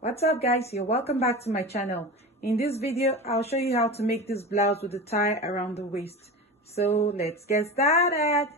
What's up guys here? Welcome back to my channel. In this video, I'll show you how to make this blouse with the tie around the waist. So let's get started.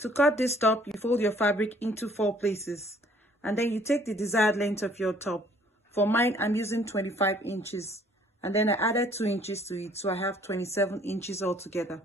To cut this top, you fold your fabric into four places and then you take the desired length of your top. For mine, I'm using 25 inches and then I added 2 inches to it so I have 27 inches altogether.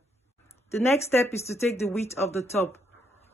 The next step is to take the width of the top.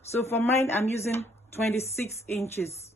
So for mine, I'm using 26 inches.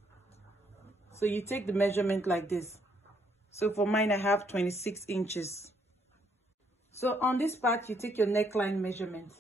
So you take the measurement like this. So for mine, I have 26 inches. So on this part, you take your neckline measurement.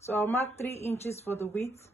So I'll mark 3 inches for the width.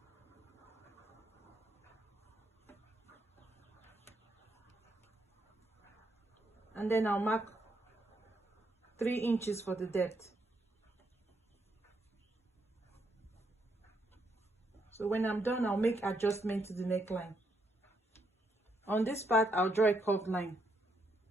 And then I'll mark 3 inches for the depth. So when I'm done, I'll make adjustment to the neckline. On this part, I'll draw a curved line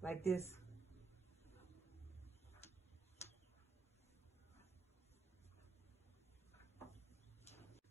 like this.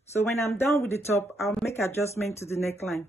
So when I'm done with the top, I'll make adjustment to the neckline.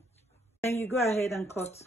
Then you go ahead and cut.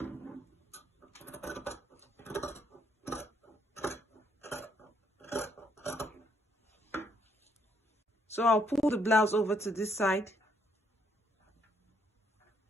So I'll pull the blouse over to this side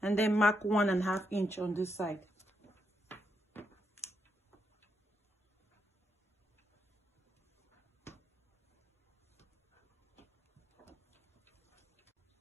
and then mark one and a half inch on this side.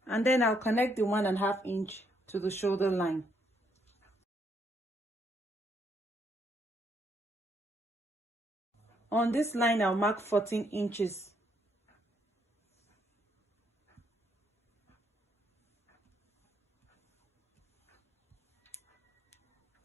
And then I'll connect the one and a half inch to the shoulder line. On this line, I'll mark 14 inches.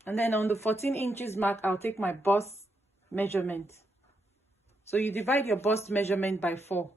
And then on the 14 inches mark, I'll take my bust measurement. So you divide your bust measurement by four.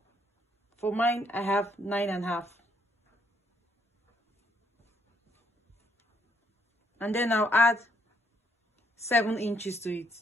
For mine, I have nine and a half. And then I'll add seven inches to it.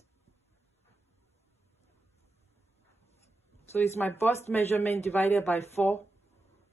So it's my bust measurement divided by four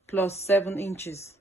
plus seven inches.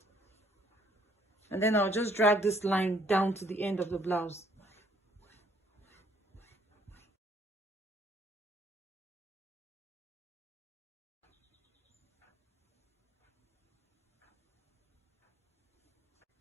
And then I'll just drag this line down to the end of the blouse.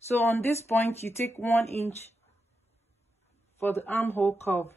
So on this point, you take one inch for the armhole curve.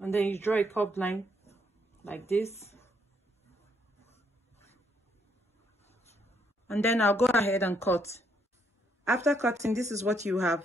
And then you draw a curved line like this. And then I'll go ahead and cut. After cutting, this is what you have.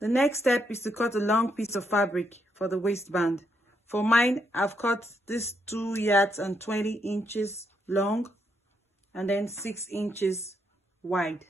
The next step is to cut a long piece of fabric for the waistband. For mine, I've cut this 2 yards and 20 inches long and then six inches wide.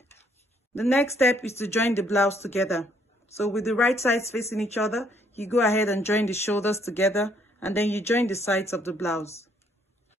The next step is to join the blouse together. So with the right sides facing each other, you go ahead and join the shoulders together and then you join the sides of the blouse.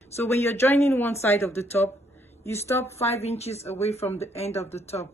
So when you're joining one side of the top, you stop five inches away from the end of the top.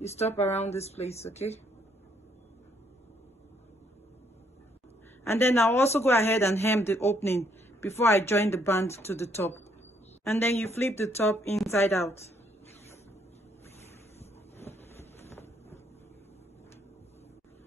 You stop around this place, okay? And then I'll also go ahead and hem the opening before I join the band to the top and then you flip the top inside out.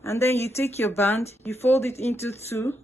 And then you take your band you fold it into two.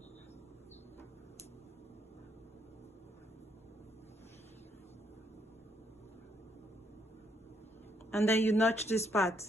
And then you notch this part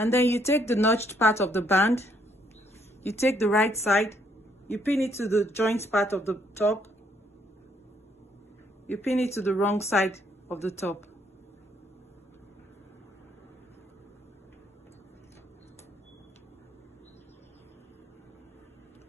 and then you take the notched part of the band. You take the right side. You pin it to the joint part of the top. You pin it to the wrong side of the top.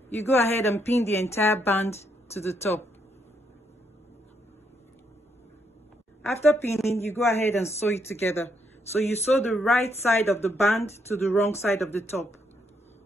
You go ahead and pin the entire band to the top. After pinning you go ahead and sew it together so you sew the right side of the band to the wrong side of the top.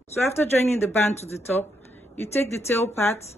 So after joining the band to the top, you take the tail part,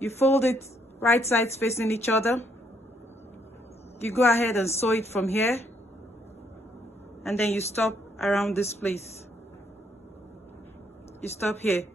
you fold it right sides facing each other. You go ahead and sew it from here. And then you stop around this place. You stop here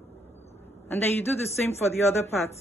and then you do the same for the other part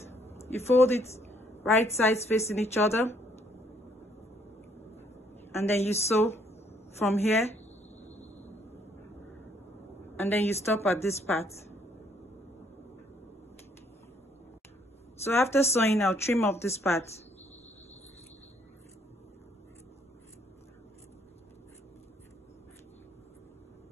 you fold it right sides facing each other and then you sew from here and then you stop at this part so after sewing I'll trim off this part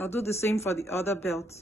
I'll do the same for the other belt.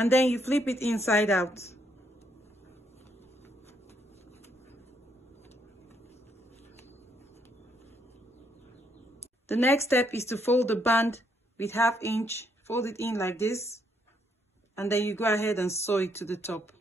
And then you flip it inside out. The next step is to fold the band with half inch, fold it in like this, and then you go ahead and sew it to the top.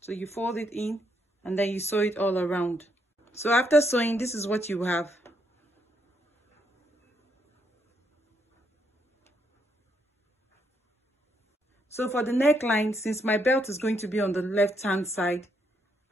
So you fold it in and then you sew it all around. So after sewing, this is what you have. So for the neckline, since my belt is going to be on the left hand side,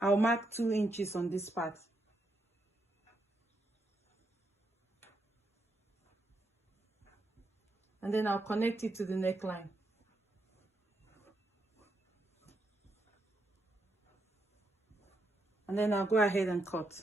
I'll mark two inches on this part. And then I'll connect it to the neckline. and then I'll go ahead and cut.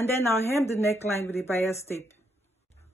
And then I'll hem the neckline with a bias tape.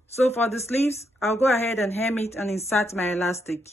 So for the sleeves, I'll go ahead and hem it and insert my elastic.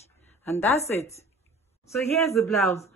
And that's it. So here's the blouse.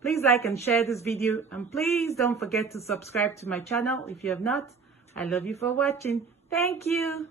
Please like and share this video and please don't forget to subscribe to my channel if you have not. I love you for watching. Thank you.